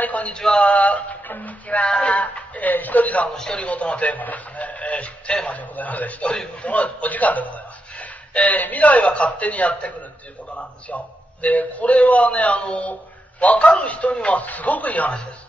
はい、こんにちは。こんにちは。えー、ひとりさんの独り言のテーマですね。えー、テーマでございません。独り言のお時間でございます。えー、未来は勝手にやってくるっていうことなんですよ。で、これはね、あの、わかる人にはすごくいい話です。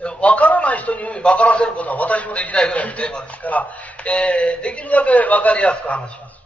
わからない人に分からせることは私もできないぐらいのテーマですから、えー、できるだけ分かりやすく話します。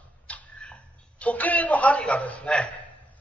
時計の針がですね、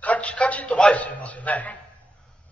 カチカチと前に進みますよね。はい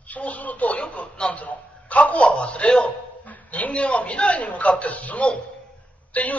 そうするとよくなんていうの過去は忘れよう。人間は未来に向かって進もうっていう、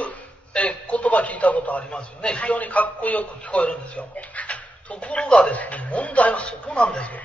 え言葉聞いたことありますよね。非常にかっこよく聞こえるんですよ。ところがですね問題はそこなんですよ。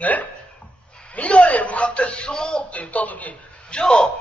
ね？未来へ向かって進もうって言った時じゃあ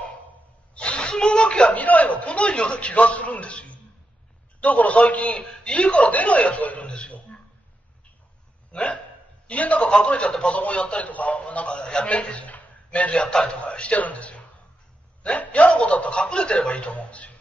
進まなきゃ未来は来ないような気がするんですよ。だから最近家から出ないやつがいるんですよ。ね？家の中隠れちゃってパソコンやったりとか、なんかやってるんですよ。メールやったりとかしてるんですよ。ね？嫌なことだったら隠れてればいいと思うんですよ。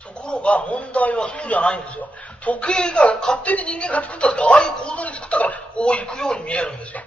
ところが問題はそうじゃないんですよ。時計が勝手に人間が作ったとか、ああいう構造に作ったからこう行くように見えるんですよ。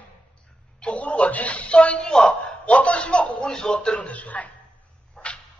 ところが実際には私はここに座ってるんですよ。はい、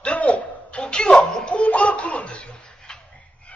でも時は向こうから来るんですよ。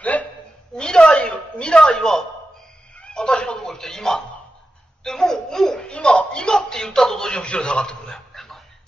ね？未来、未来は私のとこ来て今でもう、もう今、今って言ったと同時に後ろに下がってくるよ。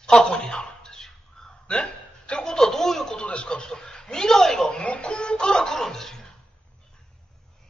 過去になるんですよ。ね？ってことはどういうことですかって言うと、未来は向こうから来るんですよ。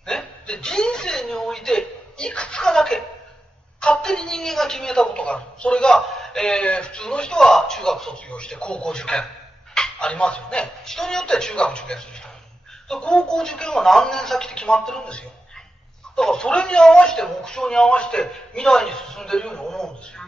ね？で、人生において、いくつかだけ、勝手に人間が決めたことがある。それが、えー、普通の人は中学卒業して高校受験。ありますよね。人によっては中学受験する人高校受験は何年先って決まってるんですよ。だからそれに合わせて目標に合わせて未来に進んでるように思うんですよ。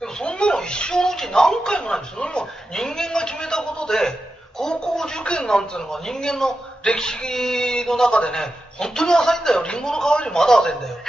でもそんなの一生のうち何回もないんです。それも人間が決めたことで、高校受験なんていうのが人間の歴史の中でね、本当に浅いんだよ。リンゴの皮よりまだ浅いんだよ。ね。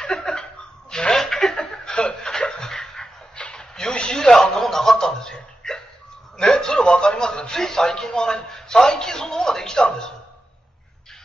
有史以来あんなもんなかったんですよ。ね、それ分かりますよ。つい最近の話、最近その方ができたんですよ。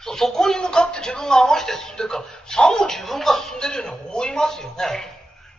そそこに向かって自分が合わせて進んでるからさも自分が進んでるように思いますよね。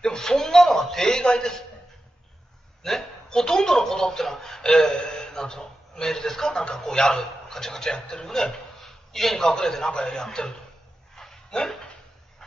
でもそんなのは例外ですね。ほとんどのことってのは、えー、なんつうの？メールですか？なんかこうやるカチャカチャやってるよね家に隠れてなんかやってると。ね？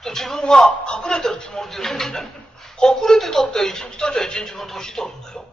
で自分は隠れてるつもりでいるんですね。隠れてたって一日たちは一日分年取るんだよ。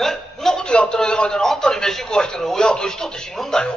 ね？そんなことやってる間にあんたに飯食わしてる親は年取って死ぬんだよ。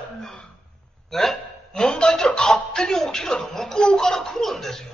ね？問題ってのは勝手に起きるの向こうから来るんですよ。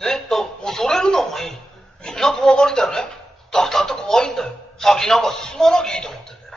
ね、だ恐れるのもいい。みんな怖がりだよね。だだって怖いんだよ。先なんか進まなきゃいいと思ってんだよ。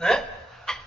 ね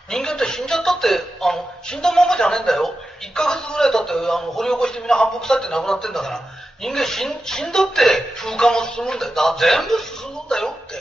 人間って死んじゃったって、あの、死んだままじゃねえんだよ。1ヶ月ぐらい経って、あの、掘り起こしてみんな反復さって亡くなってんだから、人間死ん死んだって風化も進むんだよ。だ全部進むんだよって。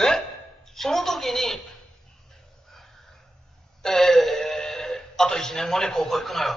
ねその時に、えー、あと1年後に高校行くのよ。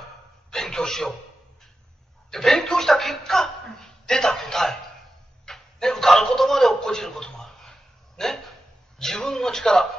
勉強しよう。で、勉強した結果、出た答え。ね、受かることまで落っこちることもある。ね、自分の力、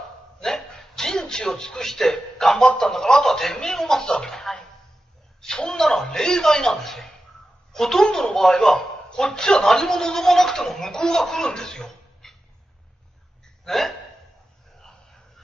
ね、人知を尽くして頑張ったんだから、あとは天命を待つだけだ。はい、そんなのは例外なんですよ。ほとんどの場合は、こっちは何も望まなくても向こうが来るんですよ。ね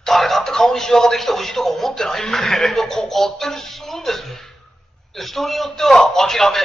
誰だって顔にシワができてほしいとか思ってない。ん でこ勝手に進むんですよ。で人によっては諦め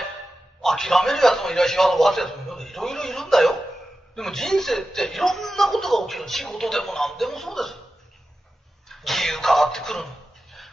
諦めるやつもいないしワード待つやつもいろいろいるんだよ。でも人生っていろんなことが起きる。仕事でも何でもそうです。自由変わってくるの。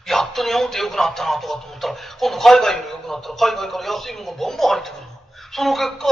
やっと日本って良くなったなとかと思ったら今度海外より良くなったら海外から安いものがボンボン入ってくるの。その結果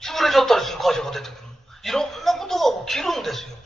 潰れちゃったりする会社が出てくるいろんなことが起きるんですよ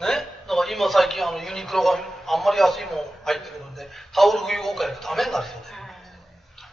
ね？だから今最近あのユニクロがあんまり安いもん入ってくるんでタオル冬合会がダメになりそうで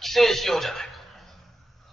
規制しようじゃないか。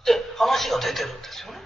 って話が出てるんですよね。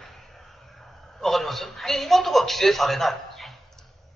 わかります？で今のところは規制されない。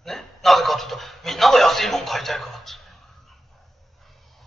ね？なぜかというとみんなが安いもん買いたいからっつ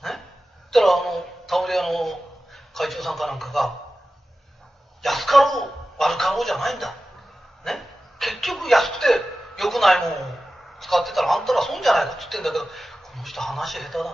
ね？ったらあのタオル屋の会長さんかなんかが安かろう悪かろうじゃないんだ。ね？結局安くて良くないもんを使ってたらあんたら損じゃないかって言ってんだけどこの人話下手だな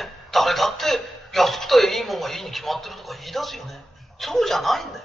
ね？誰だって安くていいもんがいいに決まってるとか言い出すよねそうじゃないんだよ。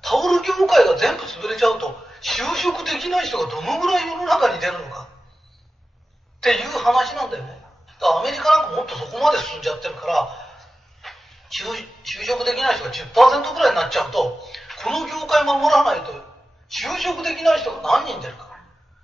タオル業界が全部潰れちゃうと、就職できない人がどのぐらい世の中に出るのかっていう話なんだよね。だからアメリカなんかもっとそこまで進んじゃってるから、就職できない人が10%ぐらいになっちゃうと、この業界守らないと、就職できない人が何人出るか。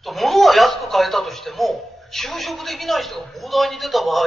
物は安く買えたとしても、就職できない人が膨大に出た場合、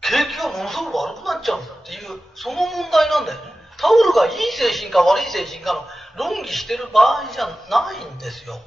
景気がものすごく悪くなっちゃうんだっていう、その問題なんだよね。タオルがいい精神か悪い精神かの論議してる場合じゃないんですよ。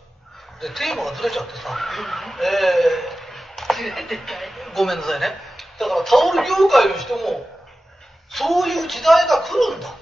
で、テーマがずれちゃってさ、えー、ごめんなさいね。だからタオル業界の人も、そういう時代が来るんだ。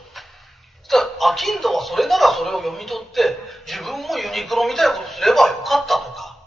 そしたら、アキンドはそれならそれを読み取って、自分もユニクロみたいなことすればよかったとか、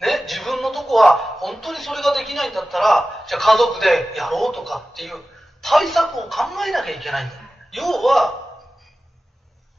ね、自分のとこは本当にそれができないんだったら、じゃあ家族でやろうとかっていう対策を考えなきゃいけないんだ。要は、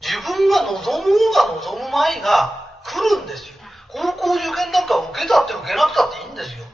自分が望む方が望む前が来るんですよ。高校受験なんか受けたって受けなくたっていいんですよ。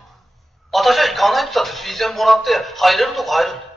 私は行かないって言ったって推薦もらって入れるとこ入る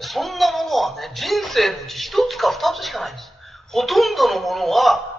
そんなものはね、人生のうち一つか二つしかないんです。ほとんどのものは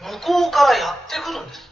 向こうからやってくるんです。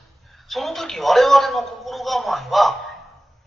その時我々の心構えは、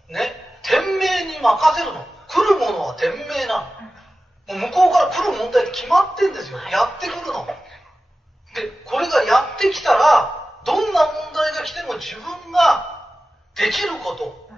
ね、天命に任せるの。来るものは天命なの。もう向こうから来る問題って決まってんですよ。やってくるの。で、これがやってきたら、どんな問題が来ても自分ができること、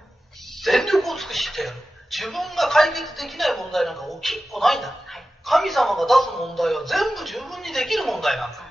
全力を尽くしてやる。自分が解決できない問題なんか起きっこないんだ。神様が出す問題は全部自分にできる問題なんだ。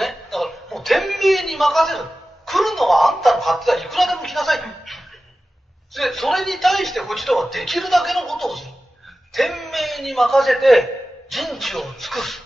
ね？だからもう天命に任せる。来るのはあんたの勝手だ。いくらでも来なさい。で、それに対してこちらはできるだけのことをする。天命に任せて人知を尽くす。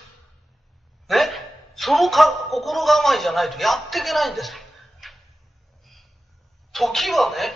ね？そのか心構えじゃないとやっていけないんです。時はね、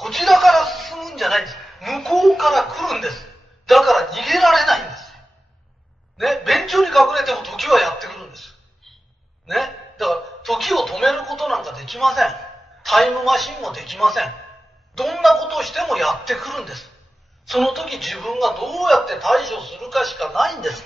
こちらから進むんじゃないんです。向こうから来るんです。だから逃げられないんです。ね。便所に隠れても時はやってくるんです。ね。だから時を止めることなんかできません。タイムマシンもできません。どんなことをしてもやってくるんです。その時自分がどうやって対処するかしかないんです。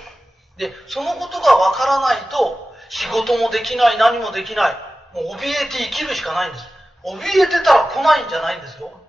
で、そのことがわからないと、仕事もできない、何もできない。もう怯えて生きるしかないんです。怯えてたら来ないんじゃないんですよ。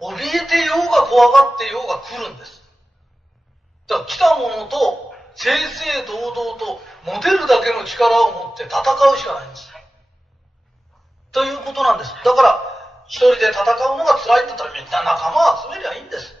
怯えてようが怖がってようが来るんです。だから来たものと正々堂々と持てるだけの力を持って戦うしかないんです。ということなんです。だから、一人で戦うのが辛いんだったらみんな仲間集めりゃいいんです。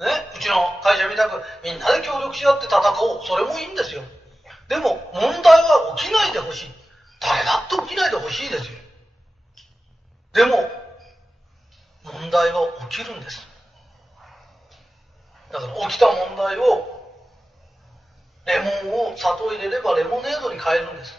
ね、うちの会社みたくみんなで協力し合って戦おう。それもいいんですよ。でも問題は起きないでほしい。誰だって起きないでほしいですよ。でも、起きるんです。だから起きた問題を、レモンを砂糖入れればレモネードに変えるんです。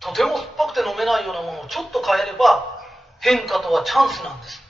とても酸っぱくて飲めないようなものをちょっと変えれば変化とはチャンスなんです。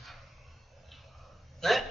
ね？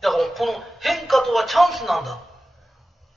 だからこの変化とはチャンスなんだ。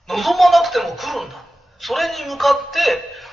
望まなくても来るんだ。それに向かって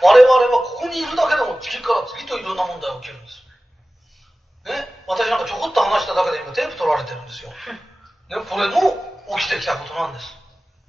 我々はここにいるだけでも次から次といろんな問題が起きるんです。ね。私なんかちょこっと話しただけで今テープ取られてるんですよ。ね、これも起きてきたことなんです。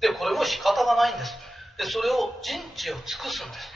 で、これも仕方がないんです。で、それを人知を尽くすんです。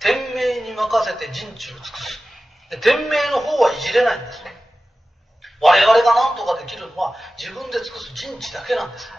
天命に任せて人知を尽くす。天命の方はいじれないんですね。我々が何とかできるのは自分で尽くす人知だけなんです。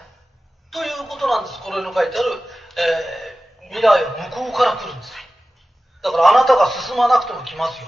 ということなんです。これの書いてある、えー、未来は向こうから来るんです。だからあなたが進まなくても来ますよ。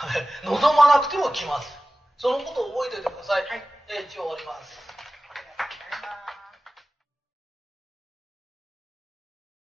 望まなくても来ます。そのことを覚えておいてください。はい、えー、一応終わります。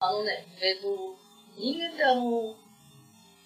あのね、えっ、ー、と、人間ってあの、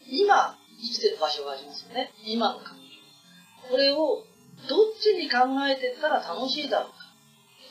今、生きてる場所がありますよね。今の感情。これをどっちに考えてったら楽しいだろうか。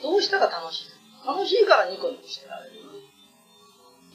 どうしたら楽しい？楽しいからニコニコしてられる。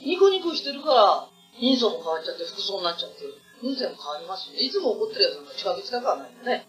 ニコニコしてるから、人相も変わっちゃって服装になっちゃって、運勢も変わりますよね。いつも怒ってるやつなんか近づきたくはないよね。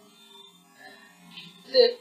で、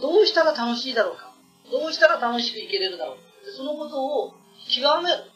どうしたら楽しいだろうか。どうしたら楽しく生きれるだろうか。そのことを極める。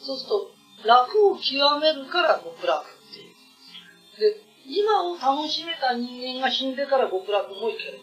そうすると、楽を極めるから極楽っていう。で、今を楽しめた人間が死んでから極楽もいける。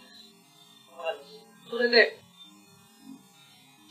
それで、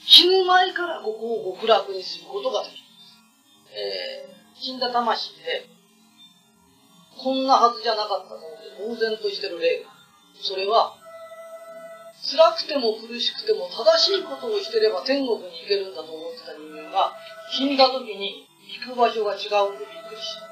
死ぬ前からここを極楽にすることができる。えー、死んだ魂で、こんなはずじゃなかったと思って呆然としてる霊が。それは、辛くても苦しくても正しいことをしてれば天国に行けるんだと思ってた人間が、死んだ時に行く場所が違うってびっくりした。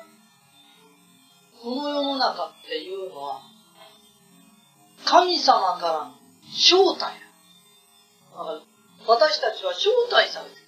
この世の中っていうのは、神様からの招待だ。私たちは招待されてる。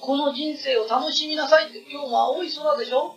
この人生を楽しみなさいって、今日も青い空でしょ？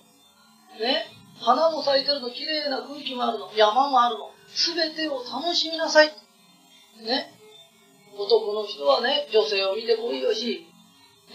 ね？花も咲いてるの、綺麗な空気もあるの、山もあるの、すべてを楽しみなさい。ね？男の人はね、女性を見て恋をし、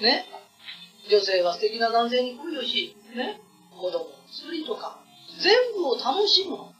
ね？女性は素敵な男性に恋をし、ね？子供を作りとか、全部を楽しむの。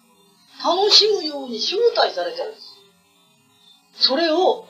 楽しむように招待されてるんです。それを、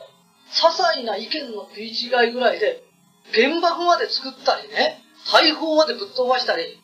些細な意見の食い違いぐらいで、原爆まで作ったりね、大砲までぶっ飛ばしたり、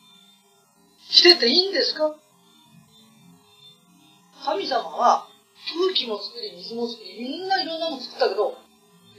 してていいんですか？神様は、空気も作り、水も作り、みんないろんなもの作ったけど、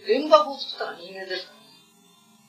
原爆を作ったのは人間です。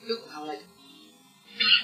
よく考えて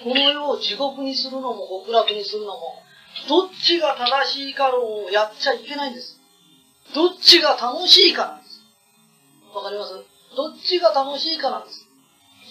この世を地獄にするのも極楽にするのも、どっちが正しいか論をやっちゃいけないんです。どっちが楽しいかなんです。わかります？どっちが楽しいかなんです。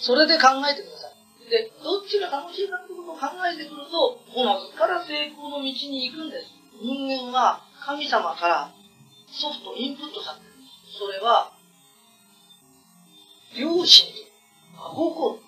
それで考えてください。で、どっちが楽しいかってことを考えてくると、おのずから成功の道に行くんです。人間は神様からソフト、インプットされてるんです。それは、良心と真心。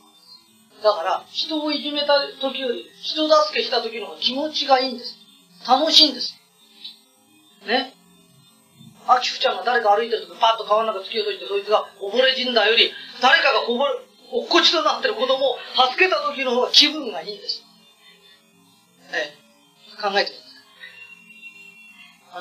だから、人をいじめた時より、人助けした時の方が気持ちがいいんです。楽しいんです。ね。アキフちゃんが誰か歩いてる時パッと川の中突き落としてそいつが溺れ死んだより、誰かがこぼれ、落っこちとなってる子供を助けた時の方が気分がいいんです。ええ、考えてくださ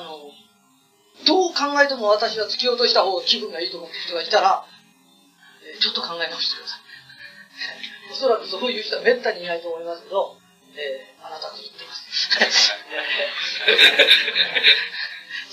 い。あの、どう考えても私は突き落とした方が気分がいいと思って人がいたら、えちょっと考え直してください。おそらくそういう人はめったにいないと思いますけど、えー、あなたと言ってます。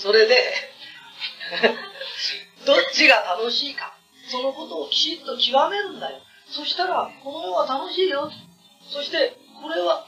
それで、どっちが楽しいか、そのことをきちっと極めるんだよ。そしたら、この世は楽しいよ。そして、これは、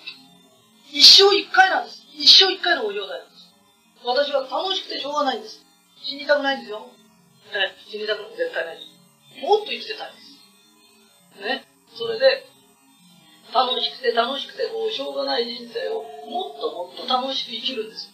一生一回なんです。一生一回のご状態なんです。私は楽しくてしょうがないんです。死にたくないんですよ。ね、死にたく絶対ないです。もっと生きてたいです。ね。それで、楽しくて楽しくてこうしょうがない人生をもっともっと楽しく生きるんです。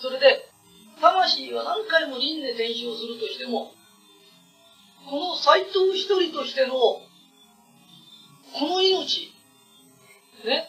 それで、魂は何回も輪廻転生するとしても、この斎藤一人としての、この命、ね、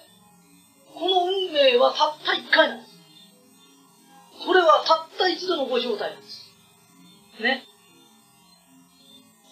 この運命はたった一回なんです。これはたった一度のご正体なんです。ね。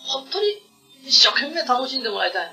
本当に一生懸命楽しんでもらいたい。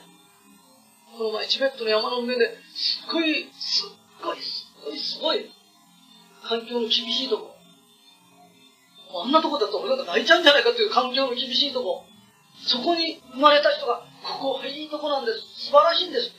この前、チベットの山の上で、すっごい、すっごい、すっごい、すごい、環境の厳しいとこ。あんなとこだと俺なんか泣いちゃうんじゃないかっていう環境の厳しいとこ。そこに生まれた人が、ここいいとこなんです。素晴らしいんですって。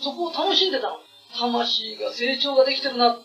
そこを楽しんでたの。魂が成長ができてるな。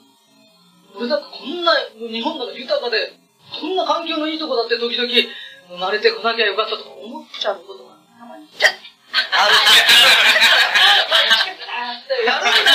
俺だってこんな、日本なんか豊かで、こんな環境のいいとこだって時々、生まれてこなきゃよかったとか思っちゃうことがたまにある。やるんだけど、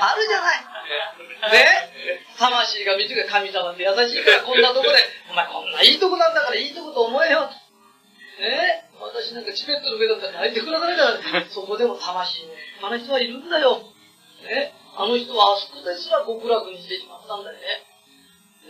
あるじゃない。ね？魂が短い神様って優しいからこんなとこで、お前こんないいとこなんだからいいとこと思えよ。ね私なんかチベットの上だったら泣いてくださいから、そこでも魂の立派な人はいるんだよ。ねあの人はあそこですら極楽にしてしまったんだよね。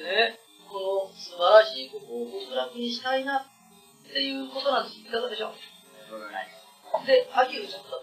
ねこの素晴らしいここを極楽にしたいなっていうことなんです。いかがでしょう、はい、で、秋をちょっと。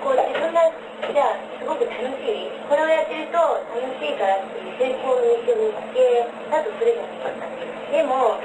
こう自分がじゃあすごく楽しいこれをやってると楽しいからっていう成功の道を見つけだとするじゃないですかでも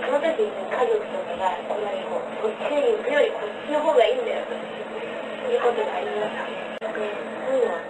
その時に家族とかがこんなにこうこっちに行くよりこっちの方がいいんだよということがありますでそういうのは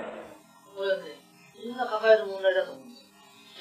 これはねみんな抱える問題だと思うんです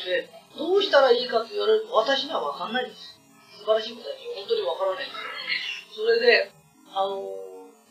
で、どうしたらいいかって言われると私には分かんないです。素晴らしいことだけど、本当に分からないですよ。それで、あの、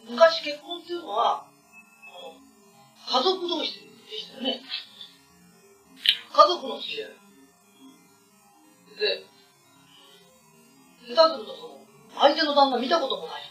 昔結婚っていうのは、家族同士でしたよね。家族の付き合い。で、下手するとその、相手の旦那見たこともない。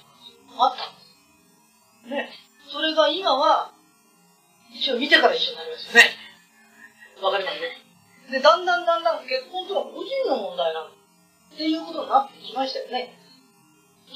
あったんです。ね。それが今は、一応見てから一緒になりますよね。わかりますね。で、だんだんだんだん結婚とは個人の問題なの。っていうことになってきましたよね。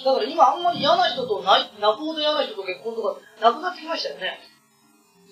だから今あんまり嫌な人と泣くほど嫌な人と結婚とかなくなってきましたよね。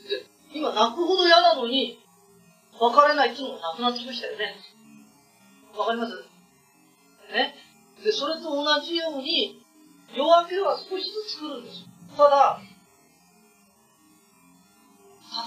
で今泣くほど嫌なのに、別れないっていうのもなくなってきましたよね。わかります？ね。で、それと同じように、夜明けは少しずつ来るんです。ただ、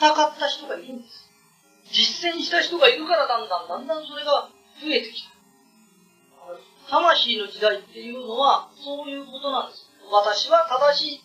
戦った人がいるんです。実践した人がいるからだんだんだんだんそれが増えてきた。魂の時代っていうのは、そういうことなんです。私は正しい、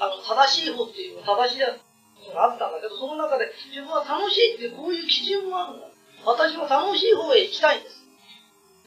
あの、正しい方っていうのは正しいのがあったんだけど、その中で自分は楽しいってこういう基準もあるんだ。私も楽しい方へ行きたいんです。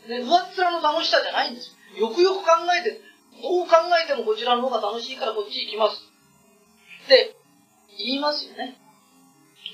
ね、上っ面の楽しさじゃないんですよ。よくよく考えて、どう考えてもこちらの方が楽しいからこっち行きます。って言いますよね。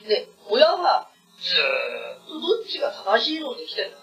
で、親はずっとどっちが正しいので来てるか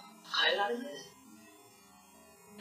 変えられないです。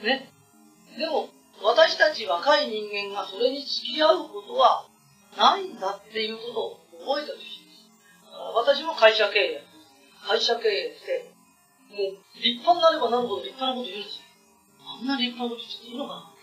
ね。でも、私たち若い人間がそれに付き合うことはないんだっていうことを覚えてほしいです。私も会社経営。会社経営して、もう立派になればなるほど立派なこと言うんですよ。あんな立派なこと言っていいのか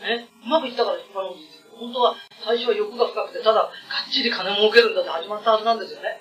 なね。うまくいったから立派なこと言って本当は最初は欲が深くて、ただ、がっちり金儲けるんだって始まったはずなんですよね。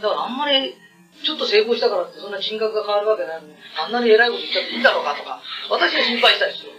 だからあんまりちょっと成功したからってそんな人格が変わるわけないのに、あんなに偉いこと言っちゃっていいんだろうかとか、私が心配したりする。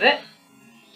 ね？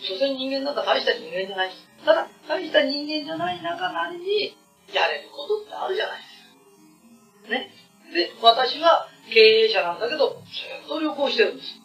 所詮人間なんか大した人間じゃないし、ただ、大した人間じゃない中なりに、やれることってあるじゃないですか。ね？で、私は経営者なんだけど、ずっと旅行してるんです。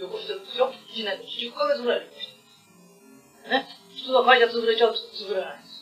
旅行してるんですよ。1年10ヶ月ぐらい旅行してるんです。ね。普通は会社潰れちゃうと潰れないんです。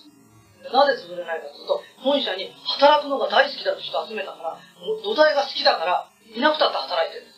なぜ潰れないかというと、本社に働くのが大好きだと人集めたから、土台が好きだから、いなくたって働いてるんで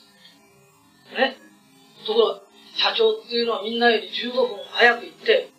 す。ね。ところが、社長っていうのはみんなより15分早く行って、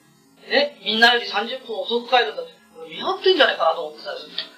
ね、みんなより30分遅く帰るんだって、見張ってんじゃないかなと思ってたんですよ。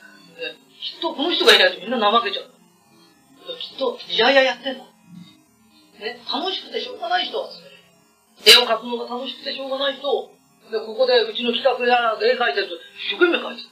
きっとこの人がいないとみんな怠けちゃう。きっと、いやいややってんだ。ね、楽しくてしょうがない人はね、絵を描くのが楽しくてしょうがない人で、ここでうちの企画や絵描いてると、一生懸命描いて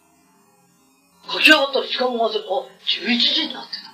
た。書き上がったら時間を忘れて、あ、11時になってた。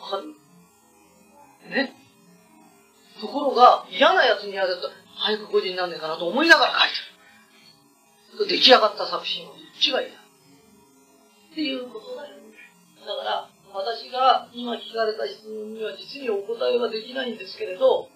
わかる？ね？ところが、嫌な奴にやると、早く5時になんねえかなと思いながら描いてる。出来上がった作品はどっちが嫌っていうことだよ。だから、私が今聞かれた質問には実にお答えはできないんですけれど、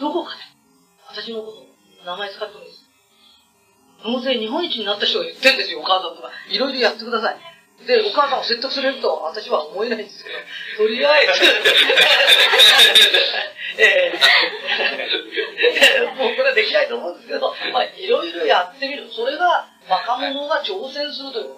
どこかで、私のこと、名前使ってもいいです。納税日本一になった人が言ってんですよ、お母さんとか。いろいろやってください。で、お母さんを説得すると私は思えないんですけど、とりあえずえー、もうこれはできないと思うんですけど、まあ、いろいろやってみる。それが若者が挑戦するというこ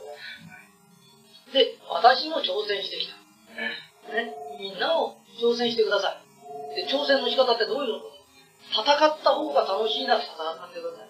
とで、私も挑戦してきた。ね、みんなも挑戦してください。で、挑戦の仕方ってどういうの戦った方が楽しいなら戦ってください。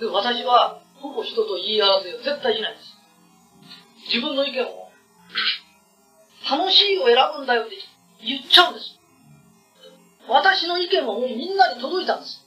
で、私は、ほぼ人と言い争いを絶対しないです。自分の意見を、楽しいを選ぶんだよって言っちゃうんです。私の意見はもうみんなに届いたんです。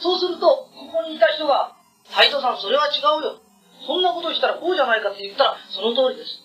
そうすると、ここにいた人が、斎藤さん、それは違うよ。そんなことしたらこうじゃないかって言ったら、その通りです。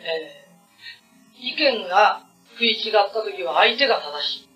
えー、意見が食い違った時は相手が正しい。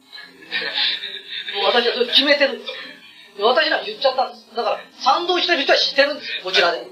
もう私はそれ決めてるんです。私ら言っちゃったんです。だから、賛同してる人は知ってるんですこちらで。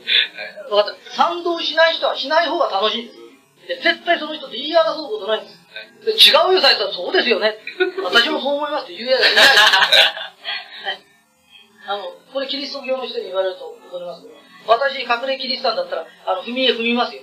分かった。賛同しない人はしない方が楽しいんです。で絶対その人って言い争うことないんです。で違うよ、されたらそうですよね。私もそう思いますって言うやついない。ね、あの、これキリスト教の人に言われると思いますけど、私、隠れキリスタンだったら、あの、踏み絵踏みますよ。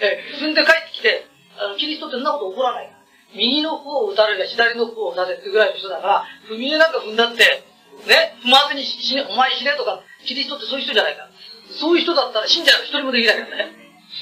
え、踏んで帰ってきて、あの、キリストってそんなこと起こらないから。右の方を打たれりゃ左の方を打たれってぐらいの人だから、踏み絵なんか踏んだって、ね、踏まずに死ね、お前死ねとか、キリストってそういう人じゃないか。そういう人だったら信者一人もできないからね。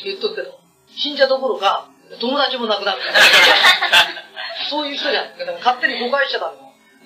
言っとくけど。信者どころか、友達もなくなる。そういう人じゃない。だから勝手に誤解しちゃダ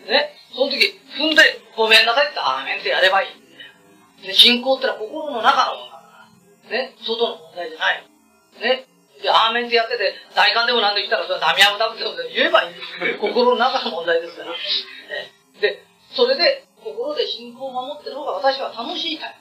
メ。ね。その時、踏んで、ごめんなさいって、アーメンってやればいい。ね、信仰ってのは心の中のものだから。ね。外の問題じゃない。ね。で、アーメンってやってて、大寒でもなんで来たら、それはダミアムダブって言えばいい。心の中の問題ですから。で、それで、心で信仰を守ってる方が私は楽しいたい。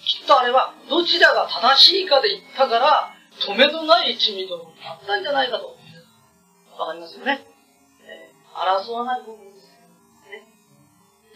きっとあれは、どちらが正しいかで言ったから、止めどない一味となったんじゃないかと。わかりますよね。えー、争わない部分です。ね。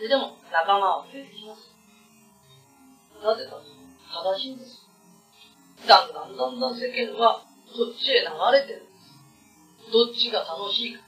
で、でも、仲間は増えてきます。なぜか、正しいんです。だんだんだんだん世間は、そっちへ流れてるんです。どっちが楽しいか。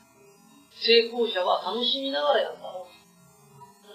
成功者は楽しみながらやるだろう。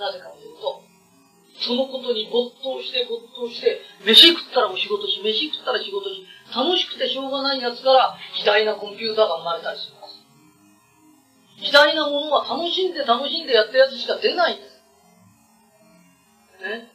なぜかというと、そのことに没頭して没頭して、飯食ったらお仕事し、飯食ったら仕事し、楽しくてしょうがない奴から偉大なコンピューターが生まれたりします。偉大なものは楽しんで楽しんでやったやつしか出ないんです。ね。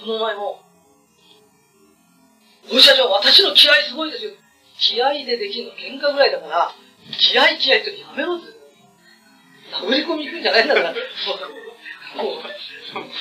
この前も、お社長、私の気合すごいですよ。気合でできるの喧嘩ぐらいだから、気合気合ってやめろって。殴り込み行くんじゃないんだから。もう、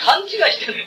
勘違いしてる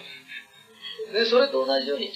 の。ね、それと同じように、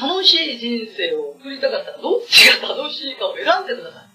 楽しい人生を送りたかったら、どっちが楽しいかを選んでくださ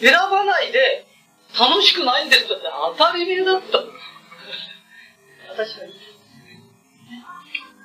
い。選ばないで、楽しくないんですって当たり前だった。私はいい。っ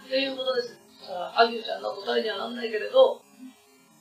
ていうことです。あゆちゃんの答えにはなんないけれど、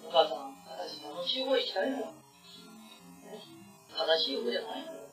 お母さん、私楽しい方行きたいの。正しい方じゃないのよ。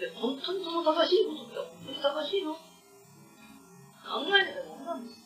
で、本当にその正しいことって本当に正しいの？考えなきゃダメなんです。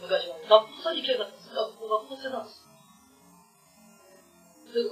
昔は学校さえ行けば学校学校生なんです。で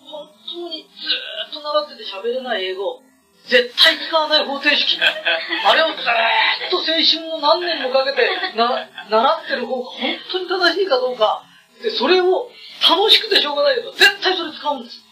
本当にずーっと習ってて喋れない英語、絶対使わない方程式。あれをずーっと青春の何年もかけてな習ってる方が本当に正しいかどうか。で、それを楽しくてしょうがないけど、絶対それ使うんです。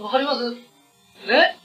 わかります？ね？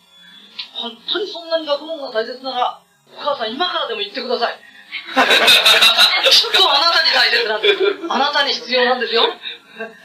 本当にそんなに学問が大切なら、お母さん今からでも言ってください。きっとあなたに大切なんです。あなたに必要なんですよ。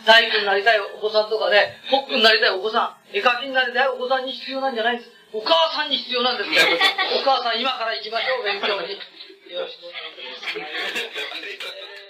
大工になりたいお子さんとかで、コックになりたいお子さん、絵描きになりたいお子さんに必要なんじゃないんです。お母さんに必要なんですよ。お母さん今から行きましょう、勉強に。よろしくお願いします。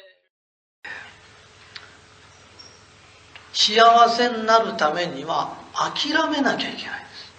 幸せになるためには諦めなきゃいけないです。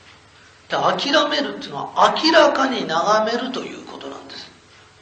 で諦めるっていうのは明らかに眺めるということなんです。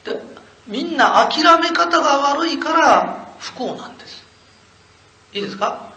でみんな諦め方が悪いから不幸なんです。いいですか？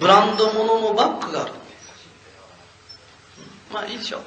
ブランド物のバッグがある。まあいいでしょう。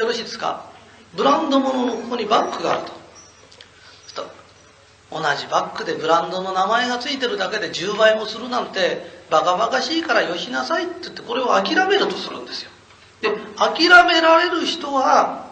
よろしいですか？ブランド物のここにバッグがあると。同じバッグでブランドの名前が付いてるだけで10倍もするなんてバカバカしいからよしなさいって言ってこれを諦めるとするんですよ。で、諦められる人は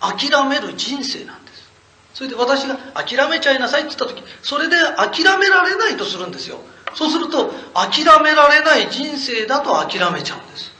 諦める人生なんです。それで私が諦めちゃいなさいって言った時、それで諦められないとするんですよ。そうすると、諦められない人生だと諦めちゃうんです。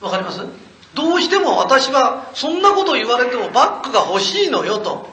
わかります？どうしても私は、そんなこと言われてもバッグが欲しいのよと。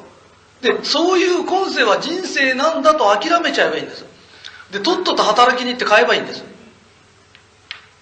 で、そういう今世は人生なんだと諦めちゃえばいいんです。で、とっとと働きに行って買えばいいんです。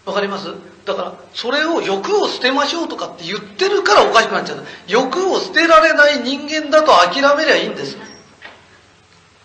わかります？だから、それを欲を捨てましょうとかって言ってるからおかしくなっちゃう。欲を捨てられない人間だと諦めりゃいいんです。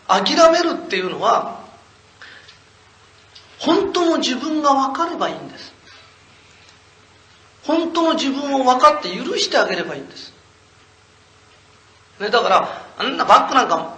諦めるっていうのは、本当の自分が分かればいいんです。本当の自分を分かって許してあげればいいんです。ね、だから、あんなバッグなんか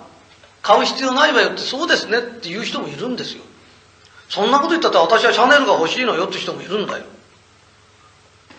買う必要ないわよって、そうですねって言う人もいるんですよ。そんなこと言ったって私はシャネルが欲しいのよって人もいるんだよ。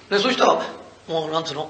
で、そしたら、もうなんつうの、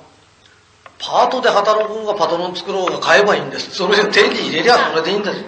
パートで働こうがパトロン作ろうが買えばいいんです。それで手に入れりゃそれでいいんです。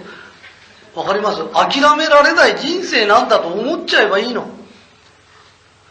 わかります？諦められない人生なんだと思っちゃえばいいの。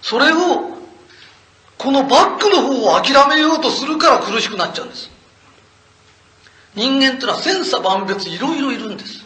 それを、このバックの方を諦めようとするから苦しくなっちゃうんです。人間ってのは千差万別いろいろいるんです。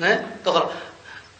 ね？だから、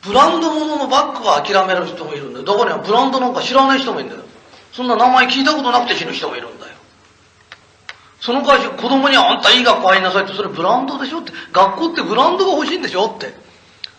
ブランド物ののバッグは諦める人もいるんだよ。どこにはブランドなんか知らない人もいるんだよ。そんな名前聞いたことなくて死ぬ人もいるんだよ。その会社、子供にあんたいい学校入りなさいって、それブランドでしょって。学校ってブランドが欲しいんでしょって。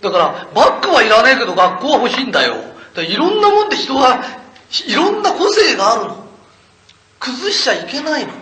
だから、バッグはいらねえけど学校は欲しいんだよだ。いろんなもんで人はいろんな個性があるの。崩しちゃいけないの。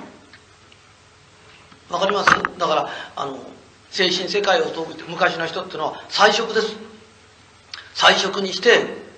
わかります？だから、あの、精神世界を解くって昔の人っていうのは菜食です。菜食にして、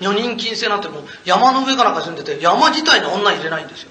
女人禁制なんてもう山の上かなんか住んでて山自体に女入れないんですよ。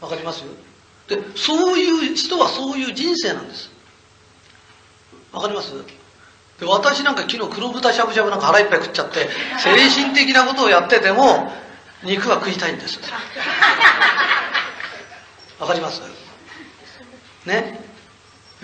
わかります？で、そういう人はそういう人生なんです。わかります？で、私なんか昨日黒豚しゃぶしゃぶなんか腹いっぱい食っちゃって、精神的なことをやってても、肉が食いたいんです。わかります？ね？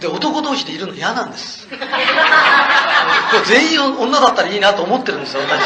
で、男同士でいるの嫌なんです。全員女だったらいいなと思ってるんですよ、私。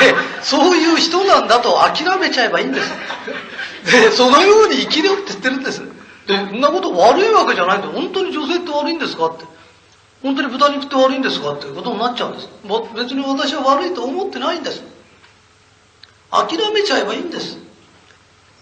で、そういう人なんだと諦めちゃえばいいんです。で、そのように生きるって言ってるんです。で、そんなこと悪いわけじゃないんで、本当に女性って悪いんですかって。本当に豚肉って悪いんですか？っていうことになっちゃうんです。別に私は悪いと思ってないんです。諦めちゃえばいいんです。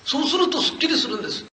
そうするとスッキリするんです。